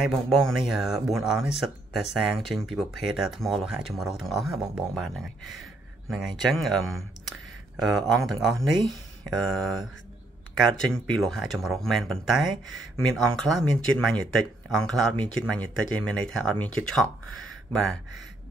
ហើយបងបងនេះ4អង្គនេះសិតតែសាងចេញពីប្រភេទថ្មលោហៈចម្រុះទាំងអស់បងបងបាទហ្នឹងហើយហ្នឹងហើយអញ្ចឹងអង្គទាំងអស់នេះអឺកើតចេញពីលោហៈចម្រុះមែនប៉ុន្តែមានអង្គខ្លះមានជាតិម៉ាញ៉េទិកអង្គខ្លះអត់មានជាតិម៉ាញ៉េទិកឯមានន័យថាអត់មានជាតិឆក់បាទ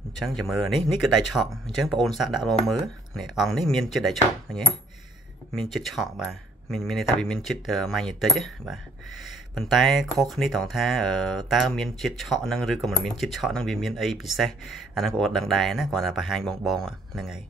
អញ្ចឹងចាំមើលនេះនេះគឺដៃឆក់អញ្ចឹងបងអូនសាក់ដាក់លោមើលនេះអង្គនេះមានជាតិដៃឆក់ឃើញទេមានជាតិឆក់បាទមានមានន័យថាវាមានជាតិម៉ាញ៉េទិកបាទ ប៉ុន្តែខុសគ្នាត្រង់ថាតើមានជាតិឆក់ហ្នឹងឬក៏មិនមានជាតិឆក់ហ្នឹងវាមានអីពិសេសអាហ្នឹងបងអត់ដឹងដែរណាគ្រាន់តែបង្ហាញបងបងហ្នឹងហើយ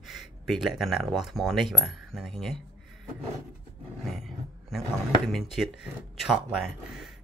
ពីលក្ខណៈរបស់ថ្មនេះបាទហ្នឹងហើយឃើញទេនេះហ្នឹងអង្គនេះគឺមានជាតិឆក់បាទ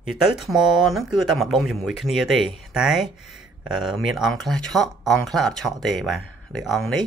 និយាយទៅថ្មហ្នឹងគឺតែមួយដុំជាមួយគ្នាទេ តែមានអង្គខ្លះឆក់អង្គខ្លះអត់ឆក់ទេបាទដូចអង្គនេះ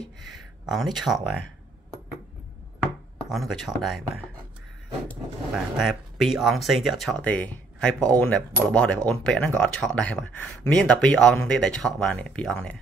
អង្គនេះឆក់បាទអង្គនេះក៏ឆក់ដែរបាទ បាទតែពីរអង្គផ្សេងទៀតអត់ឆក់ទេហើយបងអូនដែលរបស់ដែលបងអូនពាក់ហ្នឹងក៏អត់ឆក់ដែរបាទមានតែពីរអង្គហ្នឹងទេដែលឆក់បាទនេះពីរអង្គនេះ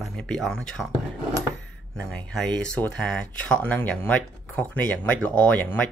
បាទមានពីរអង្គហ្នឹងឆក់បាទហ្នឹងហើយហើយសួរថាឆក់ហ្នឹងយ៉ាងម៉េចខុសគ្នាយ៉ាងម៉េចល្អយ៉ាងម៉េច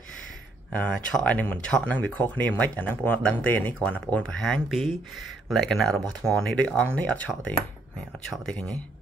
ឆក់ឲ្យនឹងមិនឆក់ហ្នឹងវាខុសគ្នាមិនអាហ្នឹងបងអត់ដឹងទេនេះគ្រាន់តែបងបង្ហាញពីលក្ខណៈរបស់ថ្មនេះដូចអង្គនេះអត់ឆក់ទេនេះអត់ឆក់ទេឃើញទេ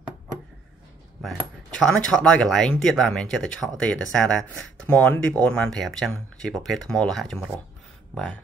បាទឆក់ហ្នឹងឆក់ដោយកន្លែងទៀតបាទមិនមែនចិត្តតែឆក់ទេដោយសារតែថ្មនេះទីបងអូនបានប្រាប់ចឹងជាប្រភេទថ្មលោហៈចម្រុះបាទ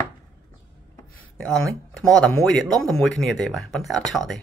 នេះអង្គនេះថ្មតែមួយទៀតដុំតែមួយគ្នាទេបាទប៉ុន្តែអត់ឆក់ទេ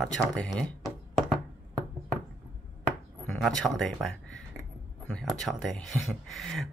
អត់ឆក់ទេឃើញទេអត់ឆក់ទេបាទនេះអត់ឆក់ទេ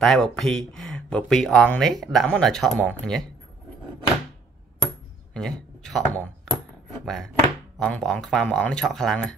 តែបើពីបើពីអង្គនេះដាក់មកដល់ឆក់ហ្មងឃើញទេឃើញទេឆក់ហ្មងបាទអង្គព្រះអង្គខ្វាមួយអង្គនេះឆក់ខ្លាំងណា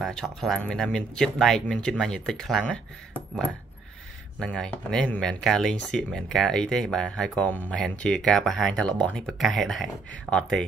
បាទឆក់ខ្លាំងមានថាមានជាតិដែកមានជាតិម៉ាញ៉េទិកខ្លាំងណាបាទហ្នឹងហើយនេះមិនមែនការលេងសៀកមិនមែនការអីទេបាទហើយក៏មិនមែនជាការបង្ហាញថារបស់នេះប្រកាសដែរអត់ទេ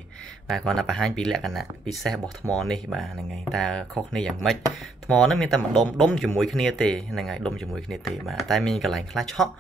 បាទគ្រាន់តែបង្ហាញពីលក្ខណៈពិសេសរបស់ថ្មនេះបាទហ្នឹងហើយតើខុសគ្នាយ៉ាងម៉េចថ្មហ្នឹងមានតែម្ដុំដុំជាមួយគ្នាទេហ្នឹងហើយដុំជាមួយគ្នាទេបាទតែមានកន្លែងខ្លះឆក់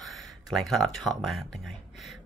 កន្លែងខ្លះអត់ឆក់បាទហ្នឹងហើយ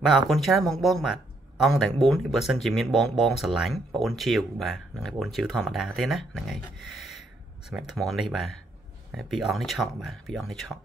បាទអរគុណច្រើនបងបងបាទអង្គទាំង4នេះបើសិនជាមានបងបងស្រឡាញ់បងអូនជាវបាទហ្នឹងហើយបងអូនជាវធម្មតាទេណាហ្នឹងហើយ សម្រាប់ថ្មនេះបាទពីអង្គនេះឆក់បាទពីអង្គនេះឆក់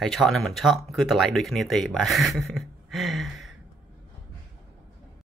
ហើយឆក់នឹងមិនឆក់គឺតម្លៃដូចគ្នាទេបាទ